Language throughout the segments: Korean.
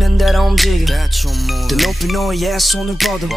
머리 끄는 대로 움직여. 더 높이 너의 손을 뻗어.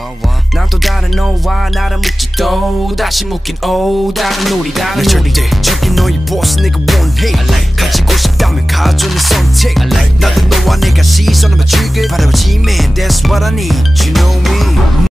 난또 다른 너와 나를 묶지 또 다시 묻긴 오 다른 우리 다른 날 우리. 절대 저기 너의 보스 내가 원해. 가지고 싶다면 가져는 선택. 나도 너와 내가 시선을 맞추길 바라보지 man. That's what I need. You know me.